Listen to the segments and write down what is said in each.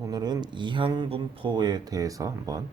오늘은 이항분포에 대해서 한번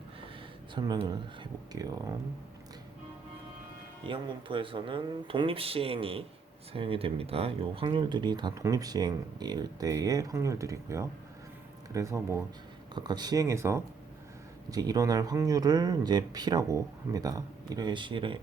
설명을 해볼게요. 이항분포에서는 독립시행이 사용이 됩니다. 요 확률들이 다 독립시행일 때의 확률들이고요. 그래서 뭐 각각 시행에서 이제 일어날 확률을 이제 P라고 합니다. 1회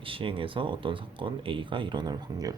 시행에서 어떤 사건 A가 일어날 확률.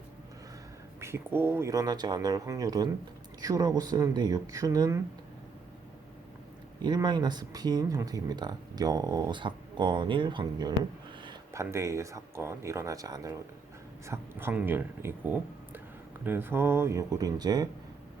P고 일어나지 않을 확률은 Q라고 쓰는데 요 Q는 1-P인 형태입니다. 여 사건일 확률, 반대의 사건 일어나지 않을 사, 확률이고 그래서 요거를 이제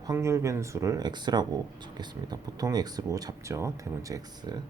확률 변수를 x라고 잡겠습니다. 보통 x로 잡죠. 대문자 x.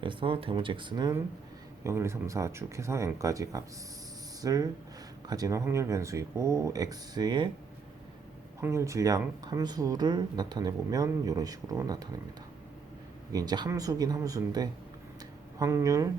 그래서 대문자 x는 0, 1, 2, 3, 4 쭉 해서 n까지 값을 가지는 확률 변수이고 x의 확률 질량 함수를 나타내 보면 이런 식으로 나타냅니다. 이게 이제 함수긴 함수인데 확률에서는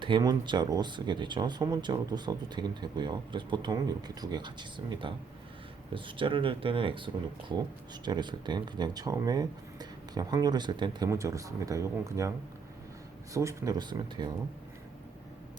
대문자로 쓰게 되죠. 소문자로도 써도 되긴 되고요. 그래서 보통 이렇게 두 개 같이 씁니다. 숫자를 낼 때는 x로 넣고 숫자를 쓸 때는 그냥 처음에 그냥 확률을 쓸 때는 대문자로 씁니다. 이건 그냥 쓰고 싶은 대로 쓰면 돼요.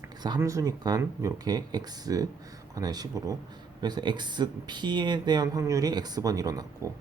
그래서 함수니까 이렇게 x 관한 식으로 그래서 x p에 대한 확률이 x번 일어났고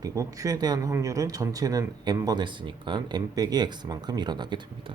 그리고 q에 대한 확률은 전체는 n번 했으니까 n 빼기 x만큼 일어나게 됩니다.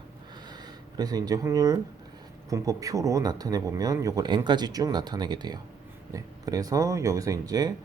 그래서 이제 확률 분포 표로 나타내 보면 이걸 n까지 쭉 나타내게 돼요. 네, 그래서 여기서 이제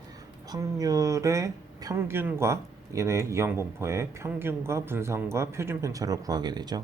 확률의 평균과 얘네 이항 분포의 평균과 분산과 표준 편차를 구하게 되죠.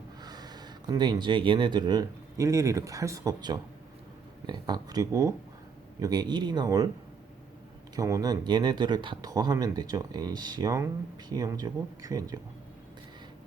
근데 이제 얘네들을 일일이 이렇게 할 수가 없죠. 네, 아 그리고 이게 1이 나올 경우는 얘네들을 다 더하면 되죠. NC0, P0 제곱, QN 제곱.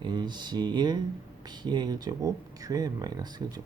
NC1, P의 1제곱, Q의 n-1제곱.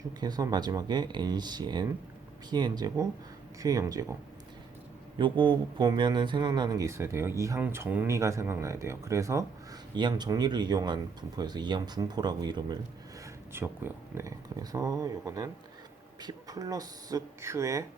쭉 해서 마지막에 NCN, P의 n제곱, Q의 0제곱. 요거 보면은 생각나는 게 있어야 돼요. 이항 정리가 생각나야 돼요. 그래서 이항 정리를 이용한 분포에서 이항 분포라고 이름을 지었고요. 네, 그래서 요거는 P 플러스 Q의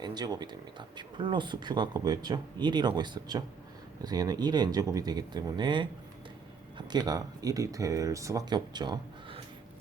n제곱이 됩니다. P 플러스 Q가 아까 뭐였죠? 1이라고 했었죠? 그래서 얘는 1의 n제곱이 되기 때문에 합계가 1이 될 수밖에 없죠.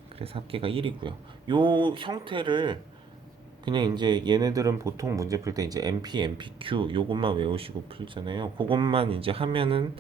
그래서 합계가 1이고요. 요 형태를 그냥 이제 얘네들은 보통 문제 풀 때 이제 MP, MPQ 요것만 외우시고 풀잖아요. 그것만 이제 하면은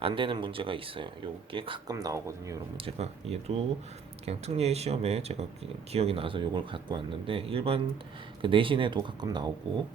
안 되는 문제가 있어요. 요게 가끔 나오거든요. 이런 문제가 얘도 그냥 특례 시험에 제가 기- 기억이 나서 요걸 갖고 왔는데 일반 그 내신에도 가끔 나오고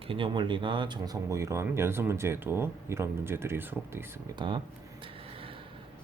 개념 원리나 정성 뭐 이런 연습 문제에도 이런 문제들이 수록돼 있습니다.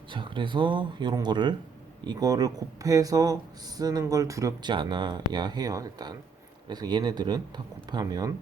자, 그래서 이런 거를 이거를 곱해서 쓰는 걸 두렵지 않아야 해요, 일단. 그래서 얘네들은 다 곱하면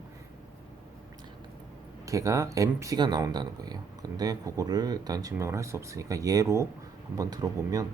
걔가 MP가 나온다는 거예요. 근데 그거를 일단 증명을 할 수 없으니까 얘로 한번 들어보면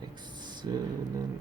PX는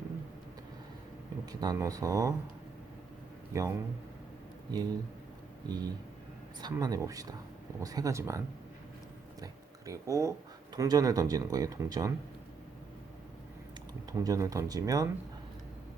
이렇게 나눠서 0, 1, 2, 3만 해봅시다. 요거 세 가지만. 네. 그리고 동전을 던지는 거예요. 동전. 동전을 던지면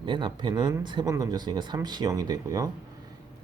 맨 앞에는 세 번 던졌으니까 3C 0이 되고요.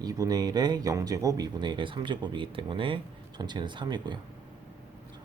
2분의 1의 0제곱, 2분의 1의 3제곱이기 때문에 전체는 3이고요.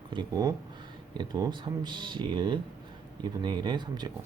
그리고 얘도 3C1, 2분의 1의 3제곱,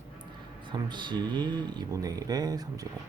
3C2, 2분의 1의 3제곱,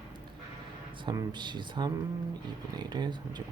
3C3, 2분의 1의 3제곱.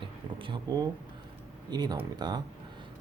네, 이렇게 하고 1이 나옵니다.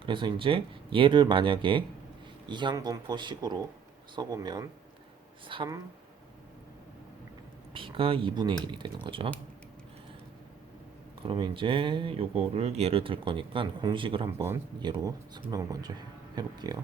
그래서 이제 얘를 만약에 이항분포식으로 써보면 3 P가 2분의 1이 되는 거죠. 그러면 이제 요거를 예를 들 거니까 공식을 한번 예로 설명을 먼저 해, 해볼게요.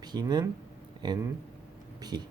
P는 NP.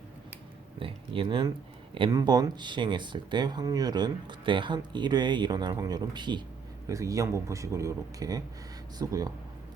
네, 얘는 n번 시행했을 때 확률은 그때 한 1회에 일어날 확률은 P. 그래서 이항분포식으로 이렇게 쓰고요.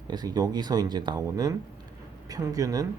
그래서 여기서 이제 나오는 평균은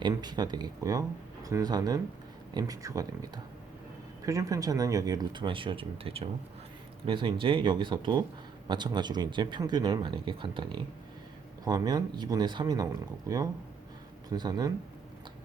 NP가 되겠고요. 분산은 NPQ가 됩니다. 표준 편차는 여기에 루트만 씌워주면 되죠. 그래서 이제 여기서도 마찬가지로 이제 평균을 만약에 간단히 구하면 2분의 3이 나오는 거고요. 분산은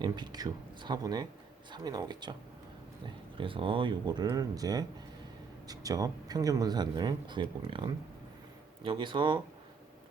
NPQ 4분의 3이 나오겠죠. 네, 그래서 요거를 이제 직접 평균 분산을 구해 보면 여기서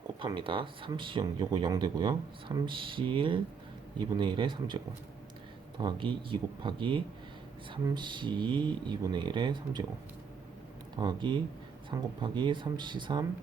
곱합니다. 3C0 요거 0 되고요. 3C1 2분의 1의 3제곱 더하기 2 곱하기 3C2 2분의 1의 3제곱 더하기 3 곱하기 3C3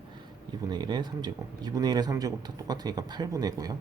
2분의 1의 3제곱 2분의 1의 3제곱 다 똑같으니까 8분의 9요.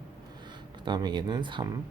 그 다음에 얘는 3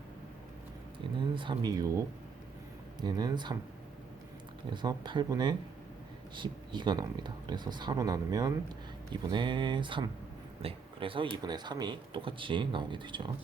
얘는 3이 6 얘는 3 그래서 8분의 12가 나옵니다. 그래서 4로 나누면 2분의 3 네, 그래서 2분의 3이 똑같이 나오게 되죠.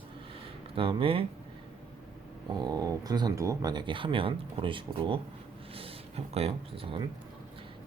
그 다음에 어, 분산도 만약에 하면 그런 식으로 해볼까요? 분산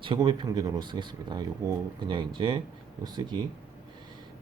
제곱의 평균으로 쓰겠습니다. 요거 그냥 이제 요 쓰기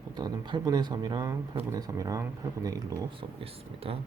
보다는 8분의 3이랑 8분의 3이랑 8분의 1로 써보겠습니다.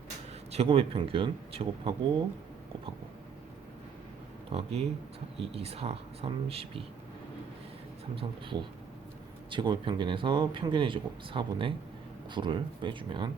제곱의 평균 제곱하고 곱하고 더하기 2, 2, 4, 3, 12 3, 3, 9 제곱의 평균에서 평균의 제곱 4분의 9를 빼주면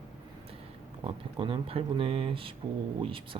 그 앞에 거는 8분의 15, 24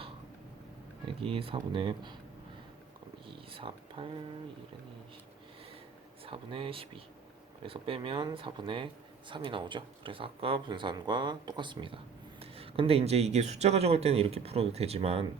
여기 4분의 9 그럼 2, 4, 8, 1은 4분의 12 그래서 빼면 4분의 3이 나오죠? 그래서 아까 분산과 똑같습니다 근데 이제 이게 숫자가 적을 때는 이렇게 풀어도 되지만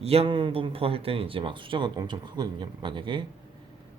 이항분포 할 때는 이제 막 숫자가 엄청 크거든요 만약에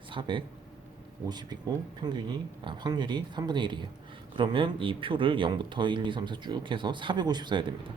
450이고 평균이 아, 확률이 3분의 1이에요 그러면 이 표를 0부터 1, 2, 3, 4 쭉 해서 450 써야 됩니다.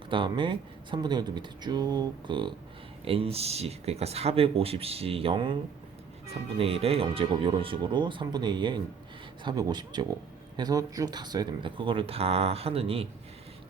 그 다음에 3분의 1도 밑에 쭉 그 NC 그러니까 450C 0 3분의 1에 0제곱 이런 식으로 3분의 2에 450제곱 해서 쭉 다 써야 됩니다. 그거를 다 하느니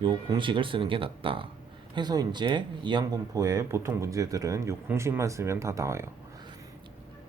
요 공식을 쓰는 게 낫다. 해서 이제 이항분포의 보통 문제들은 요 공식만 쓰면 다 나와요.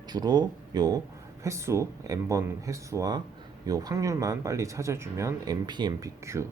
주로 요 횟수 n번 횟수와 요 확률만 빨리 찾아주면 MP, MPQ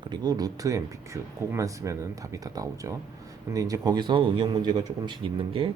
그리고 루트 MPQ 그것만 쓰면은 답이 다 나오죠. 근데 이제 거기서 응용 문제가 조금씩 있는 게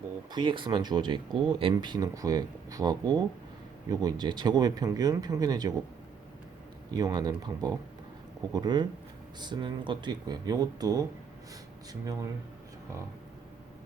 뭐 VX만 주어져 있고 MP는 구해 구하고 요거 이제 제곱의 평균, 평균의 제곱 이용하는 방법 그거를 쓰는 것도 있고요. 요것도 증명을 제가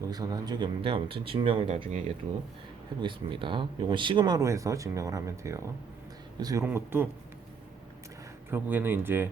여기서는 한 적이 없는데 아무튼 증명을 나중에 얘도 해보겠습니다. 요건 시그마로 해서 증명을 하면 돼요. 그래서 이런 것도 결국에는 이제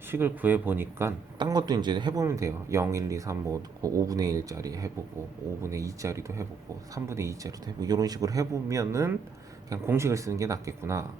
식을 구해 보니까 딴 것도 이제 해보면 돼요. 0, 1, 2, 3, 뭐 5분의 1짜리 해보고 5분의 2짜리도 해보고 3분의 2짜리도 해보고 이런 식으로 해보면은 그냥 공식을 쓰는 게 낫겠구나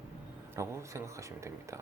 라고 생각하시면 됩니다.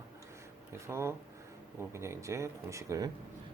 그래서 이거 그냥 이제 공식을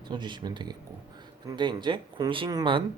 써주시면 되겠고 근데 이제 공식만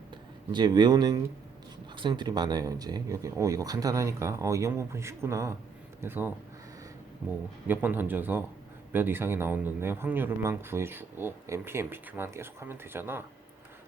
이제 외우는 학생들이 많아요. 이제 여기 어 이거 간단하니까 어이 형부분 쉽구나. 그래서 뭐 몇 번 던져서 몇 이상이 나오는데 확률을만 구해주고 MP, MPQ만 계속하면 되잖아.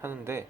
하는데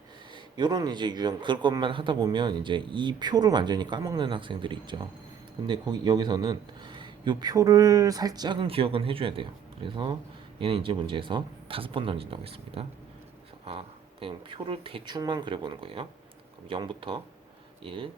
요런 이제 유형 그것만 하다 보면 이제 이 표를 완전히 까먹는 학생들이 있죠. 근데 거기 여기서는 요 표를 살짝은 기억은 해줘야 돼요. 그래서 얘는 이제 문제에서 다섯 번 던진다고 했습니다. 그래서 아 그냥 표를 대충만 그려보는 거예요. 그럼 0부터 1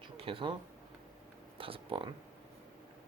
쭉 해서 다섯 번이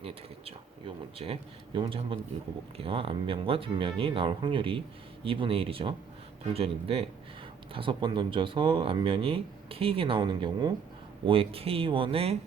되겠죠. 요 문제. 요 문제 한번 읽어볼게요. 앞면과 뒷면이 나올 확률이 2분의 1이죠. 동전인데 다섯 번 던져서 앞면이 K게 나오는 경우 5의 K1의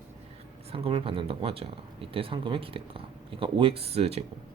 상금을 받는다고 하죠. 이때 상금의 기대가. 그러니까 5x 제곱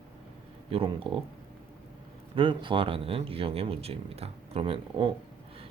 요런 거를 구하라는 유형의 문제입니다. 그러면 어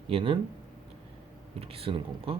얘는 이렇게 쓰는 건가?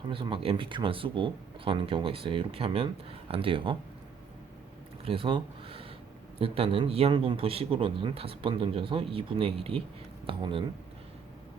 하면서 막 MPQ만 쓰고 구하는 경우가 있어요. 이렇게 하면 안 돼요. 그래서 일단은 이항분포 식으로는 다섯 번 던져서 2분의 1이 나오는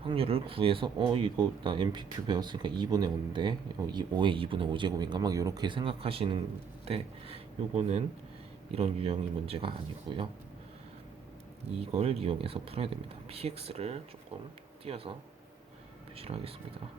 확률을 구해서 어 이거 나 MPQ 배웠으니까 2분의 5인데 어, 5의 2분의 5제곱인가 막 이렇게 생각하시는데 요거는 이런 유형의 문제가 아니고요. 이걸 이용해서 풀어야 됩니다. PX를 조금 띄어서 표시를 하겠습니다.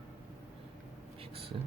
PX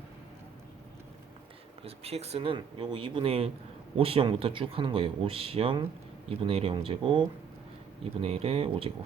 그래서 PX는 요거 2분의 1 OC0부터 쭉 하는 거예요. OC0 2분의 1의 0제곱 2분의 1의 5제곱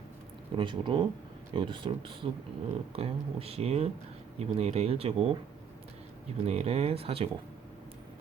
이런 식으로 여기도 쓸, 쓸까요? OC1 2분의 1의 1제곱 2분의 1의 4제곱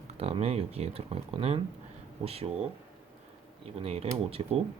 그 다음에 여기에 들어갈 거는 OC5 2분의 1의 5제곱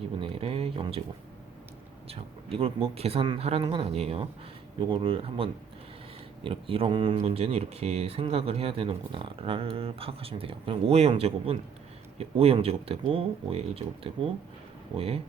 2분의 1의 0제곱 자 이걸 뭐 계산하라는 건 아니에요 요거를 한번 이렇게, 이런 문제는 이렇게 생각을 해야 되는구나를 파악하시면 돼요. 그럼 5의 0제곱은 5의 0제곱 되고 5의 1제곱 되고 5의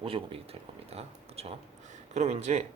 5제곱이 될 겁니다. 그렇죠? 그럼 이제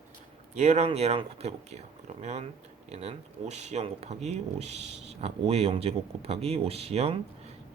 얘랑 얘랑 곱해 볼게요. 그러면 얘는 5C0 곱하기 5C 아 5의 0제곱 곱하기 5C0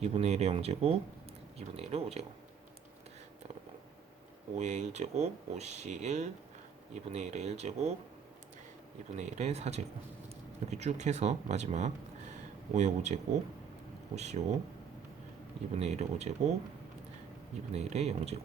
2분의 1의 0제곱 2분의 1의 5제곱. 5의 1제곱 5C1 2분의 1의 1제곱 2분의 1의 4제곱. 이렇게 쭉 해서 마지막 5의 5제곱 5C5 2분의 1의 5제곱 2분의 1의 0제곱.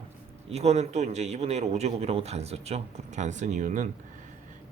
이거는 또 이제 2분의 1의 5제곱이라고 다안 썼죠? 그렇게 안 쓴 이유는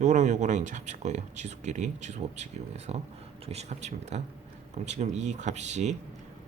요거랑 요거랑 이제 합칠 거예요. 지수끼리 지수 법칙 이용해서 두 개씩 합칩니다. 그럼 지금 이 값이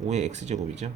5의 x제곱이죠?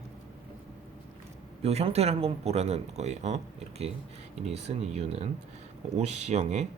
요 형태를 한번 보라는 거예요. 이렇게 이리 쓴 이유는 5C0에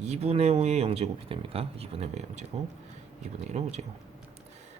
2분의 5의 0제곱이 됩니다. 2분의 5의 0제곱 2분의 1의 5제곱.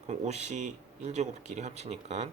그럼 5C 1제곱끼리 합치니까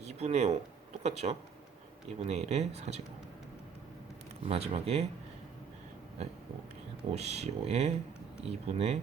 2분의 5 똑같죠? 2분의 1의 4제곱. 마지막에 5C5의 2분의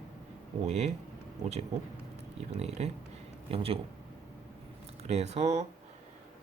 5의 5제곱 2분의 1의 0제곱 그래서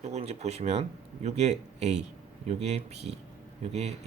요거 이제 보시면 요게 A 요게 B 요게 A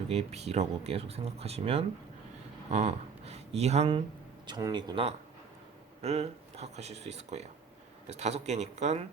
요게 B라고 계속 생각하시면 아 이항 정리구나 를 파악하실 수 있을 거예요 그래서 다섯 개니까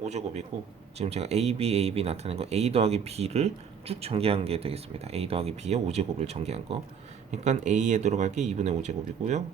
5제곱이고 지금 제가 A, B, A, B 나타낸 거 A 더하기 B를 쭉 전개한 게 되겠습니다. A 더하기 B의 5제곱을 전개한 거. 그러니까 A에 들어갈 게 2분의 5제곱이고요.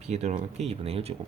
B에 들어갈 게 2분의 1제곱.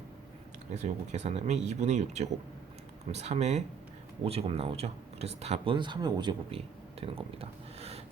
그래서 요거 계산하면 2분의 6제곱. 그럼 3의 5제곱 나오죠. 그래서 답은 3의 5제곱이 되는 겁니다.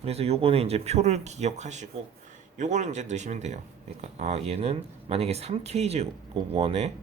그래서 요거는 이제 표를 기억하시고 요거를 이제 넣으시면 돼요. 그러니까 아 얘는 만약에 3K 제곱 원에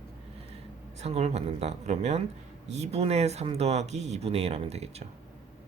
상금을 받는다. 그러면 2분의 3 더하기 2분의 1 하면 되겠죠.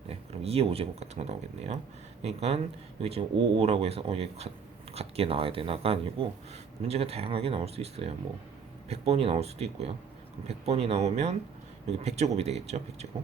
네, 그럼 2의 5제곱 같은 거 나오겠네요. 그러니까 여기 지금 5, 5라고 해서 어, 이게 같, 같게 나와야 되나가 아니고 문제가 다양하게 나올 수 있어요. 뭐 100번이 나올 수도 있고요. 그럼 100번이 나오면 여기 100제곱이 되겠죠. 100제곱.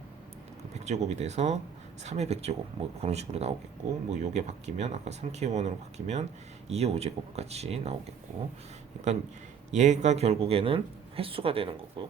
100제곱이 돼서 3의 100제곱 뭐 그런 식으로 나오겠고 뭐 요게 바뀌면 아까 3K1으로 바뀌면 2의 5제곱 같이 나오겠고 그러니까 얘가 결국에는 횟수가 되는 거고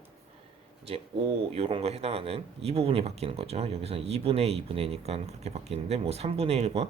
이제 5 요런 거 해당하는 이 부분이 바뀌는 거죠. 여기서는 2분의 2분의 니까 그렇게 바뀌는데 뭐 3분의 1과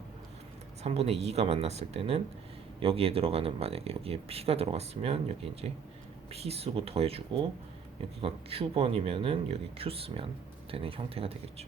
3분의 2가 만났을 때는 여기에 들어가는 만약에 여기에 p가 들어갔으면 여기 이제 p 쓰고 더해주고 여기가 q번이면은 여기 q 쓰면 되는 형태가 되겠죠.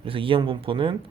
그래서 이 양분포는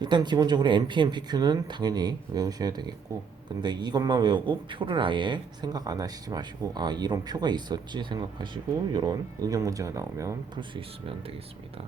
일단 기본적으로 NP, NPQ는 당연히 외우셔야 되겠고 근데 이것만 외우고 표를 아예 생각 안 하시지 마시고 아 이런 표가 있었지 생각하시고 이런 응용 문제가 나오면 풀 수 있으면 되겠습니다.